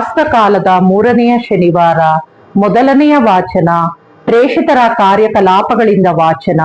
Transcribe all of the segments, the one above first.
ಕಾಲದ ಮೂರನೆಯ ಶನಿವಾರ, ಮೊದಲನೆಯ ವಾಚನ, ಪ್ರೇಷಿತರ ಕಾರ್ಯಕಲಾಪಗಳಿಂದ ವಾಚನ.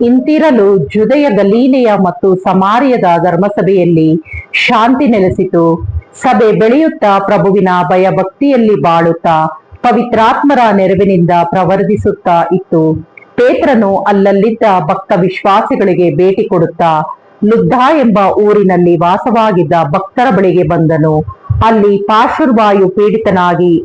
ಇಂತಿರಲು ಜುದೆಯ ಗಲೀಲೆಯ ಮತ್ತು ಸಮಾರ್ಯದ ಧರ್ಮಸಭೆಯಲ್ಲಿ ಶಾಂತಿ ನೆಲೆಸಿತು. ಸಭೆ ಬೆಳೆಯುತ್ತಾ ಪ್ರಭುವಿನ ಭಯಭಕ್ತಿಯಲ್ಲಿ ಬಾಳುತ್ತಾ ಪವಿತ್ರಾತ್ಮರ ನೆರವಿನಿಂದ ಪ್ರವರ್ಧಿಸುತ್ತಾ ಇತ್ತು. ಪೇತ್ರನು ಅಲ್ಲಲ್ಲಿದ್ದ ಭಕ್ತ ವಿಶ್ವಾಸಿಗಳಿಗೆ ಭೇಟಿ ಕೊಡುತ್ತಾ ಲುದ್ಧ ಎಂಬ ಊರಿನಲ್ಲಿ ವಾಸವಾಗಿದ್ದ ಭಕ್ತರ ಬಳಿಗೆ ಬಂದನು. ಅಲ್ಲಿ ಪಾರ್ಶ್ವವಾಯು ಪೀಡಿತನಾಗಿ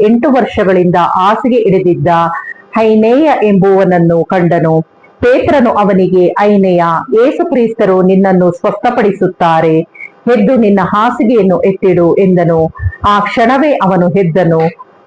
ಎಂಟು ವರ್ಷಗಳಿಂದ ಹಾಸಿಗೆ ಇಳಿದಿದ್ದ ಹೈನೇಯ ಎಂಬುವನನ್ನು ಕಂಡನು. ಪೇತ್ರನು ಅವನಿಗೆ ಐನೆಯ ಏಸು ಕ್ರಿಸ್ತರು ನಿನ್ನನ್ನು ಸ್ವಸ್ಥಪಡಿಸುತ್ತಾರೆ. ಹೆದ್ದು ನಿನ್ನ ಹಾಸಿಗೆಯನ್ನು ಎತ್ತಿಡು ಎಂದನು. ಆ ಕ್ಷಣವೇ ಅವನು ಹೆದ್ದನು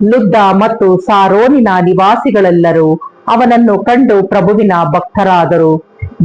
ಲುದ್ದ ಮತ್ತು ಸಾರೋನಿನ ನಿವಾಸಿಗಳೆಲ್ಲರೂ ಅವನನ್ನು ಕಂಡು ಪ್ರಭುವಿನ ಭಕ್ತರಾದರು.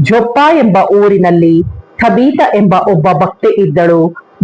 ಜೊಪ್ಪ ಎಂಬ ಊರಿನಲ್ಲಿ ಖಬೀತ ಎಂಬ ಒಬ್ಬ ಭಕ್ತೆ ಇದ್ದಳು.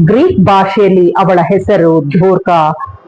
ಗ್ರೀಕ್ ಭಾಷೆಯಲ್ಲಿ ಅವಳ ಹೆಸರು ಧೂರ್ಕ.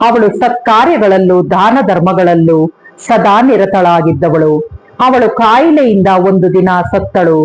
ಅವಳು ಸತ್ಕಾರ್ಯಗಳಲ್ಲೂ ದಾನ ಧರ್ಮಗಳಲ್ಲೂ ಸದಾ ನಿರತಳಾಗಿದ್ದವಳು. ಅವಳು ಕಾಯಿಲೆಯಿಂದ ಒಂದು ದಿನ ಸತ್ತಳು.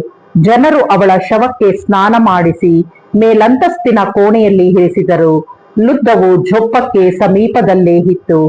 ಜನರು ಅವಳ ಶವಕ್ಕೆ ಸ್ನಾನ ಮಾಡಿಸಿ ಮೇಲಂತಸ್ತಿನ ಕೋಣೆಯಲ್ಲಿ ಇರಿಸಿದರು ಲುದ್ಧವು ಜೊಪ್ಪಕ್ಕೆ ಸಮೀಪದಲ್ಲೇ ಇತ್ತು.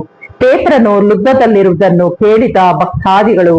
ಪೇತ್ರನು ಲುದ್ಧದಲ್ಲಿರುವುದನ್ನು ಕೇಳಿದ ಭಕ್ತಾದಿಗಳು,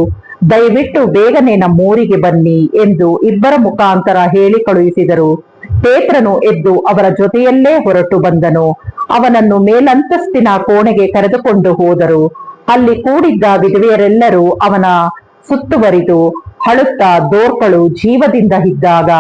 ದಯವಿಟ್ಟು ಬೇಗನೆ ನಮ್ಮೂರಿಗೆ ಬನ್ನಿ ಎಂದು ಇಬ್ಬರ ಮುಖಾಂತರ ಹೇಳಿ ಕಳುಹಿಸಿದರು ಪೇತ್ರನು ಎದ್ದು ಅವರ ಜೊತೆಯಲ್ಲೇ ಹೊರಟು ಬಂದನು. ಅವನನ್ನು ಮೇಲಂತಸ್ತಿನ ಕೋಣೆಗೆ ಕರೆದುಕೊಂಡು ಹೋದರು. ಅಲ್ಲಿ ಕೂಡಿದ್ದ ವಿಧವೆಯರೆಲ್ಲರೂ ಅವನ ಸುತ್ತುವರಿದು ಹಳುತ್ತಾ ದೋರ್ಕಳು ಜೀವದಿಂದ ಇದ್ದಾಗ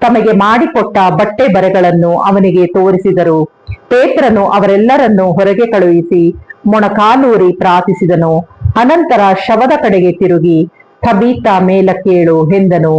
ತಮಗೆ ಮಾಡಿಕೊಟ್ಟ ಬಟ್ಟೆ ಬರೆಗಳನ್ನು ಅವನಿಗೆ ತೋರಿಸಿದರು. ಪೇತ್ರನು ಅವರೆಲ್ಲರನ್ನು ಹೊರಗೆ ಕಳುಹಿಸಿ ಮೊಣಕಾಲೂರಿ ಪ್ರಾರ್ಥಿಸಿದನು. ಅನಂತರ ಶವದ ಕಡೆಗೆ ತಿರುಗಿ ತಬೀತ ಮೇಲಕ್ಕೇಳು ಎಂದನು.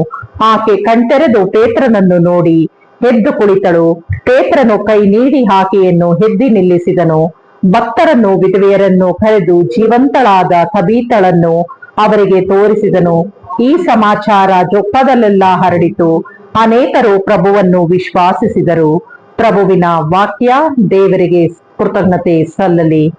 ಆಕೆ ಕಣ್ತೆರೆದು ಪೇತ್ರನನ್ನು ನೋಡಿ ಎದ್ದು ಕುಳಿತಳು. ಪೇತ್ರನು ಕೈ ನೀಡಿ ಹಾಕಿಯನ್ನು ಹೆದ್ದಿ ನಿಲ್ಲಿಸಿದನು. ಭಕ್ತರನ್ನು, ವಿಧವೆಯರನ್ನು ಕರೆದು ಜೀವಂತಳಾದ ಕಬೀತಳನ್ನು ಅವರಿಗೆ ತೋರಿಸಿದನು. ಈ ಸಮಾಚಾರ ಜೊಪ್ಪದಲ್ಲೆಲ್ಲ ಹರಡಿತು. ಅನೇಕರು ಪ್ರಭುವನ್ನು ವಿಶ್ವಾಸಿಸಿದರು. ಪ್ರಭುವಿನ ವಾಕ್ಯ ದೇವರಿಗೆ ಕೃತಜ್ಞತೆ ಸಲ್ಲಲಿ.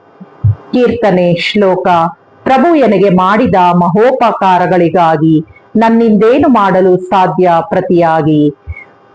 ಕೀರ್ತನೆ ಶ್ಲೋಕ. ಪ್ರಭು ಎನಗೆ ಮಾಡಿದ ಮಹೋಪಕಾರಗಳಿಗಾಗಿ ನನ್ನಿಂದೇನು ಮಾಡಲು ಸಾಧ್ಯ ಪ್ರತಿಯಾಗಿ.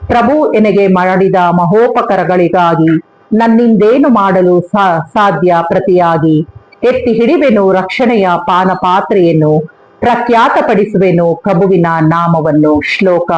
ಪ್ರಭು ಎನಗೆ ಮಾಡಿದ ಮಹೋಪಕರಗಳಿಗಾಗಿ ನನ್ನಿಂದೇನು ಮಾಡಲು ಸಾಧ್ಯ ಪ್ರತಿಯಾಗಿ. ಎತ್ತಿ ಹಿಡಿವೆನು ರಕ್ಷಣೆಯ ಪಾನ ಪಾತ್ರೆಯನ್ನು ಪ್ರಖ್ಯಾತಪಡಿಸುವೆನು ಪ್ರಭುವಿನ ನಾಮವನ್ನು. ಶ್ಲೋಕ,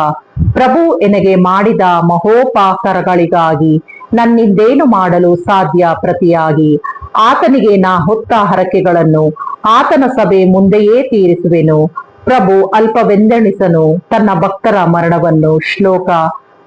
ಪ್ರಭು ಎನಗೆ ಮಾಡಿದ ಮಹೋಪಾಕರಗಳಿಗಾಗಿ ನನ್ನಿಂದೇನು ಮಾಡಲು ಸಾಧ್ಯ ಪ್ರತಿಯಾಗಿ. ಆತನಿಗೆ ನಾ ಹೊತ್ತ ಹರಕೆಗಳನ್ನು ಆತನ ಸಭೆ ಮುಂದೆಯೇ ತೀರಿಸುವೆನು. ಪ್ರಭು ಅಲ್ಪವೆಂದೆಣಿಸನು ತನ್ನ ಭಕ್ತರ ಮರಣವನ್ನು. ಶ್ಲೋಕ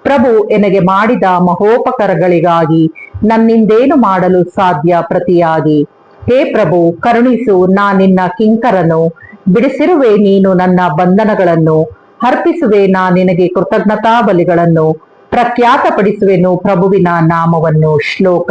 ಪ್ರಭು ಎನಗೆ ಮಾಡಿದ ಮಹೋಪಕರಗಳಿಗಾಗಿ ನನ್ನಿಂದೇನು ಮಾಡಲು ಸಾಧ್ಯ ಪ್ರತಿಯಾಗಿ. ಹೇ ಪ್ರಭು, ಕರುಣಿಸು ನಾ ನಿನ್ನ ಕಿಂಕರನು. ಬಿಡಿಸಿರುವೆ ನೀನು ನನ್ನ ಬಂಧನಗಳನ್ನು. ಅರ್ಪಿಸುವೆ ನಾ ನಿನಗೆ ಕೃತಜ್ಞತಾ ಬಲಿಗಳನ್ನು ಪ್ರಖ್ಯಾತಪಡಿಸುವೆನು ಪ್ರಭುವಿನ ನಾಮವನ್ನು. ಶ್ಲೋಕ.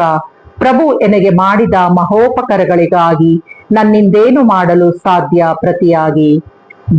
ಪ್ರಭು ಎನಗೆ ಮಾಡಿದ ಮಹೋಪಕರಗಳಿಗಾಗಿ ನನ್ನಿಂದೇನು ಮಾಡಲು ಸಾಧ್ಯ ಪ್ರತಿಯಾಗಿ.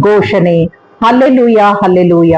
ಘೋಷಣೆ. Hallelujah hallelujah.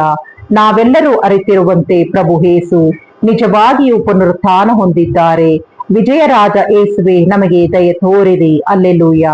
ನಾವೆಲ್ಲರೂ ಅರಿತಿರುವಂತೆ ಪ್ರಭು ಏಸು ನಿಜವಾಗಿಯೂ ಪುನರುತ್ಥಾನ ಹೊಂದಿದ್ದಾರೆ. ವಿಜಯರಾಜ ಏಸುವೆ ನಮಗೆ ದಯ ತೋರಿದೆ ಅಲ್ಲೆಲೂಯ.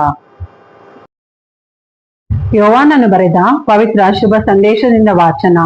ಯೋವಾನನು ಬರೆದ ಪವಿತ್ರ ಶುಭ ಸಂದೇಶದಿಂದ ವಾಚನ.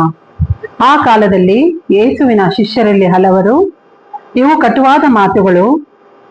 ಆ ಕಾಲದಲ್ಲಿ ಯೇಸುವಿನ ಶಿಷ್ಯರಲ್ಲಿ ಹಲವರು, ಇವು ಕಟುವಾದ ಮಾತುಗಳು,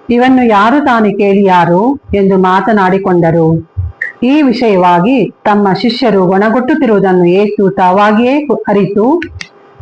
ಇವನ್ನು ಯಾರು ತಾನು ಕೇಳಿ ಯಾರು ಎಂದು ಮಾತನಾಡಿಕೊಂಡರು. ಈ ವಿಷಯವಾಗಿ ತಮ್ಮ ಶಿಷ್ಯರು ಗೊಣಗುಟ್ಟುತ್ತಿರುವುದನ್ನು ಏಸು ತಾವಾಗಿಯೇ ಅರಿತು,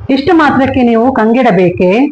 ಇಷ್ಟು ಮಾತ್ರಕ್ಕೆ ನೀವು ಕಂಗಿಡಬೇಕೆ?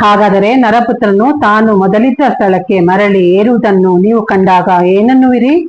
ಹಾಗಾದರೆ ನರಪುತ್ರನು ತಾನು ಮೊದಲಿದ್ದ ಸ್ಥಳಕ್ಕೆ ಮರಳಿ ಏರುವುದನ್ನು ನೀವು ಕಂಡಾಗ ಏನನ್ನುವಿರಿ?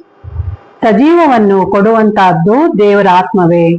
ಸಜೀವವನ್ನು ಕೊಡುವಂತಹದ್ದು ದೇವರ ಆತ್ಮವೇ.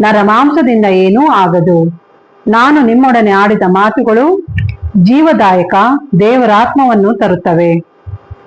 ನರಮಾಂಸದಿಂದ ಏನೂ ಆಗದು. ನಾನು ನಿಮ್ಮೊಡನೆ ಆಡಿದ ಮಾತುಗಳು ಜೀವದಾಯಕ ದೇವರಾತ್ಮವನ್ನು ತರುತ್ತವೆ.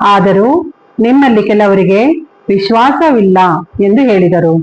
ಆದರೂ ನಿಮ್ಮಲ್ಲಿ ಕೆಲವರಿಗೆ ವಿಶ್ವಾಸವಿಲ್ಲ ಎಂದು ಹೇಳಿದರು.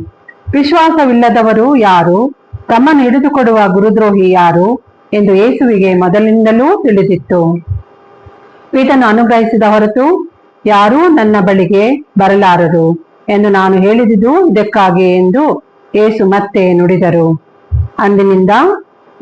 ವಿಶ್ವಾಸವಿಲ್ಲದವರು ಯಾರು? ತಮ್ಮ ಹಿಡಿದುಕೊಡುವ ಗುರುದ್ರೋಹಿ ಯಾರು? ಎಂದು ಯೇಸುವಿಗೆ ಮೊದಲಿಂದಲೂ ತಿಳಿದಿತ್ತು. ಪೀಠನು ಅನುಗ್ರಹಿಸಿದ ಹೊರತು, ಯಾರೂ ನನ್ನ ಬಳಿಗೆ ಬರಲಾರರು ಎಂದು ನಾನು ಹೇಳಿದುದು ಇದಕ್ಕಾಗಿ ಎಂದು ಏಸು ಮತ್ತೆ ನುಡಿದರು. ಅಂದಿನಿಂದ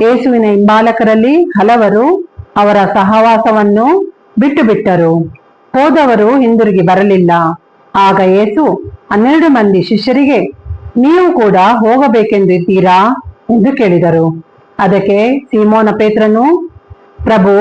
ಯೇಸುವಿನ ಹಿಂಬಾಲಕರಲ್ಲಿ ಹಲವರು ಅವರ ಸಹವಾಸವನ್ನು ಬಿಟ್ಟು ಬಿಟ್ಟರು ಹೋದವರು ಹಿಂದಿರುಗಿ ಬರಲಿಲ್ಲ. ಆಗ ಏಸು ಹನ್ನೆರಡು ಮಂದಿ ಶಿಷ್ಯರಿಗೆ, ನೀವು ಕೂಡ ಹೋಗಬೇಕೆಂದಿದ್ದೀರಾ? ಎಂದು ಕೇಳಿದರು. ಅದಕ್ಕೆ ಸೀಮೋನ ಪೇತ್ರನು, ಪ್ರಭು,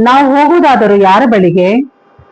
ನಾವು ಹೋಗುವುದಾದರೂ ಯಾರ ಬಳಿಗೆ?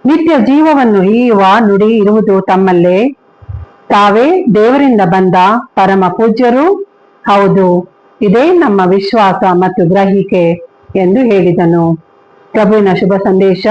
ನಿತ್ಯ ಜೀವವನ್ನು ಹೀಯುವ ನುಡಿ ಇರುವುದು ತಮ್ಮಲ್ಲೇ? ತಾವೇ ದೇವರಿಂದ ಬಂದ ಪರಮ ಪೂಜ್ಯರು? ಹೌದು, ಇದೇ ನಮ್ಮ ವಿಶ್ವಾಸ ಮತ್ತು ಗ್ರಹಿಕೆ, ಎಂದು ಹೇಳಿದನು. ಪ್ರಭುವಿನ ಶುಭ ಸಂದೇಶ,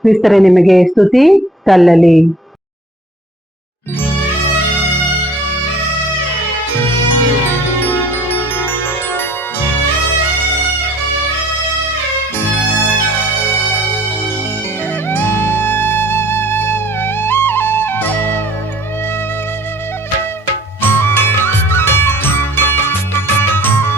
ಕ್ರಿಸ್ತರೇ ನಿಮಗೆ ಸ್ತುತಿ ಸಲ್ಲಲಿ.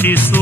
she's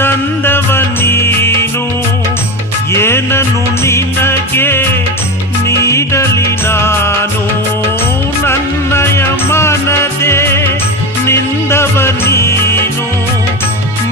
ತಂದವ ನೀನು, ಏನನ್ನು ನಿನಗೆ ನೀಡಲಿ ನಾನು? ನನ್ನಯ ಮನದೆ ನಿಂದವ ನೀನು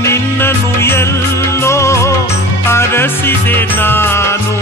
ನಿನ್ನನು ಎಲ್ಲೋ ಅರಸಿದೆ ನಾನು.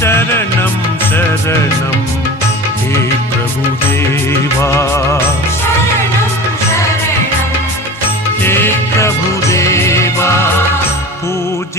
ಶರಣಂ ಶರಣಂ, ಹೇ ಪ್ರಭುದೇವಾ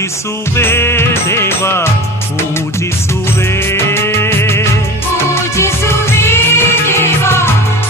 ಪೂಜಿಸುವೆ ದೇವ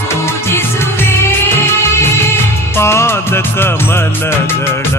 ಪೂಜಿಸುವೆ. ಪಾದ ಕಮಲಗಳ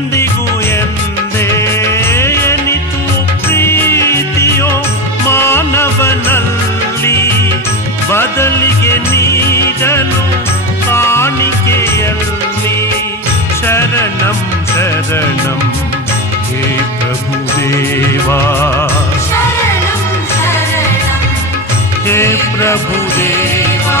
ಪ್ರಭುದೇವಾ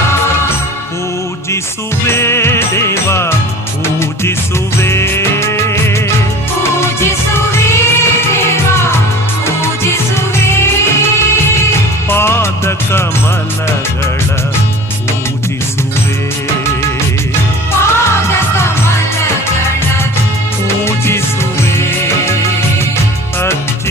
ಪೂಜಿಸುವೆ ದೇವ ಪೂಜಿಸುವೆ. ಪಾದ ಕಮಲಗಳ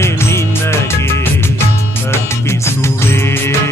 ನಿನಗೆ ಅರ್ಪಿಸುವೆ.